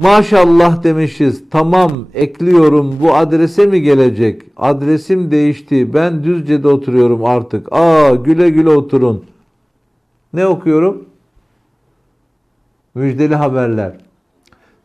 Maşallah demişiz. Tamam ekliyorum. Bu adrese mi gelecek? Adresim değişti. Ben Düzce'de oturuyorum artık. Aa güle güle oturun. Ne okuyorum? Müjdeli haberler.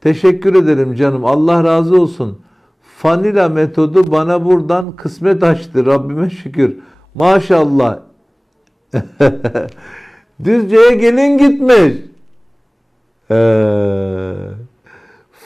Teşekkür ederim canım. Allah razı olsun. Fanila metodu bana buradan kısmet açtı. Rabbime şükür. Maşallah. Düzce'ye gelin gitmiş. Ee,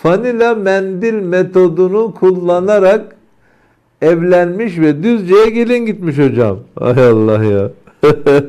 fanila mendil metodunu kullanarak evlenmiş ve Düzce'ye gelin gitmiş hocam. Ay Allah ya.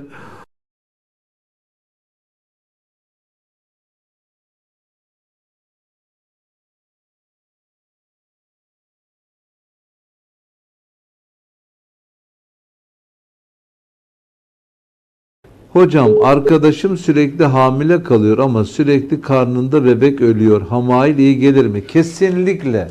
Hocam arkadaşım sürekli hamile kalıyor ama sürekli karnında bebek ölüyor. Hamail iyi gelir mi? Kesinlikle.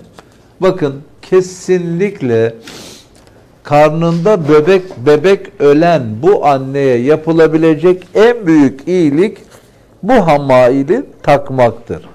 Bakın kesinlikle karnında bebek bebek ölen bu anneye yapılabilecek en büyük iyilik bu hamaili takmaktır.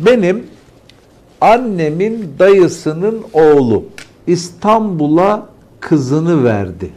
Benim annemin dayısının oğlu İstanbul'a kızını verdi.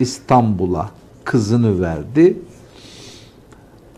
İstanbul'a kızını verdi.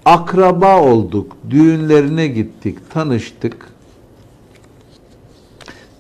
Akraba olduk, düğünlerine gittik, tanıştık.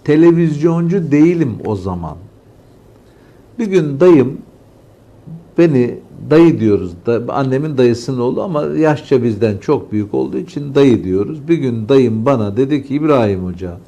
Televizyoncu değilim o zaman. Bir gün dayım beni dayı diyoruz. Da, annemin dayısının oğlu ama yaşça bizden çok büyük olduğu için dayı diyoruz. Bir gün dayım bana dedi ki İbrahim Hoca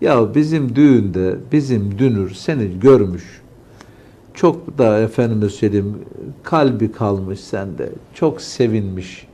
ya bizim düğünde bizim dünür seni görmüş. Çok da efendime söyleyeyim kalbi kalmış sende. Çok sevinmiş.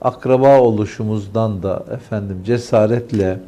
Akraba oluşumuzdan da efendim cesaretle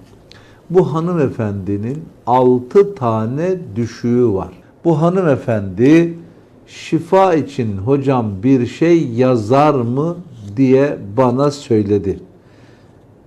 bu hanımefendinin altı tane düşüğü var. Bu hanımefendi şifa için hocam bir şey yazar mı diye bana söyledi.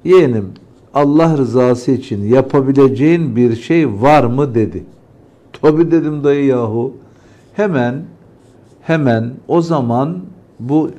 Yeğenim Allah rızası için yapabileceğin bir şey var mı dedi. Tabi dedim dayı yahu. Hemen hemen o zaman bu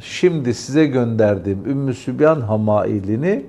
şimdi size gönderdiğim Ümmü Sübyan hamailini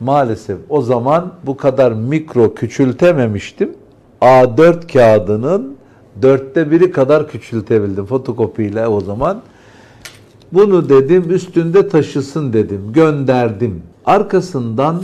maalesef o zaman bu kadar mikro küçültememiştim. A4 kağıdının dörtte biri kadar küçültebildim fotokopiyle o zaman. Bunu dedim üstünde taşısın dedim gönderdim. Arkasından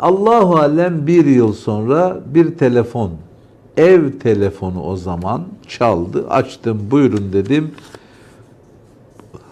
Allahu alem bir yıl sonra bir telefon ev telefonu o zaman çaldı. Açtım buyurun dedim.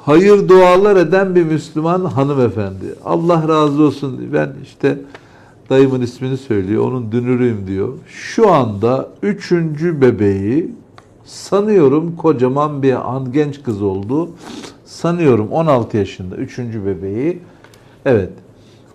Hayır dualar eden bir Müslüman hanımefendi. Allah razı olsun. Ben işte dayımın ismini söylüyor. Onun dünürüyüm diyor. Şu anda üçüncü bebeği sanıyorum kocaman bir an genç kız oldu. Sanıyorum 16 yaşında üçüncü bebeği. Evet.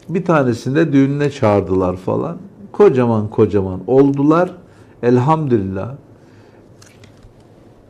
Bir tanesinde düğününe çağırdılar falan. Kocaman kocaman oldular. Elhamdülillah.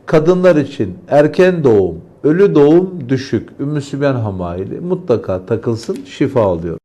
Kadınlar için erken doğum, ölü doğum düşük, Ümmü Sübyan hamaili mutlaka takılsın, şifa alıyor.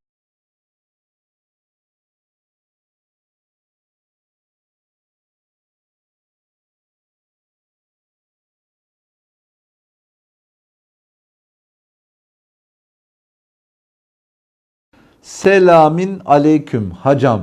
Selamin aleyküm hacam.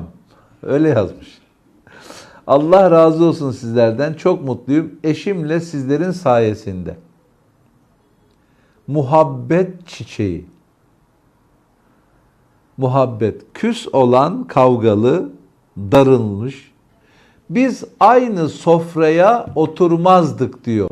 Öyle yazmış. Allah razı olsun sizlerden. Çok mutluyum. Eşimle sizlerin sayesinde. Muhabbet çiçeği. Muhabbet. Küs olan kavgalı, darılmış. Biz aynı sofraya oturmazdık diyor.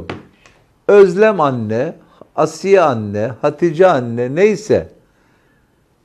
Özlem anne, Asiye anne, Hatice anne neyse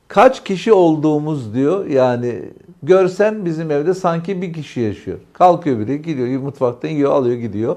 kaç kişi olduğumuz diyor yani görsen bizim evde sanki bir kişi yaşıyor. Kalkıyor biri gidiyor mutfaktan yiyor alıyor gidiyor.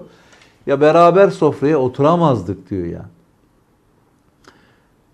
Ya beraber sofraya oturamazdık diyor ya.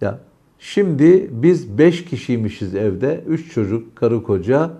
Ya şimdi biz beş kişiymişiz evde. Üç çocuk karı koca.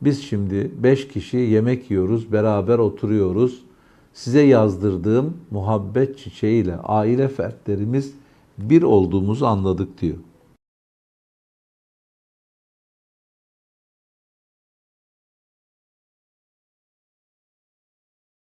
Biz şimdi beş kişi yemek yiyoruz beraber oturuyoruz. Size yazdırdığım muhabbet çiçeğiyle aile fertlerimiz bir olduğumuzu anladık diyor.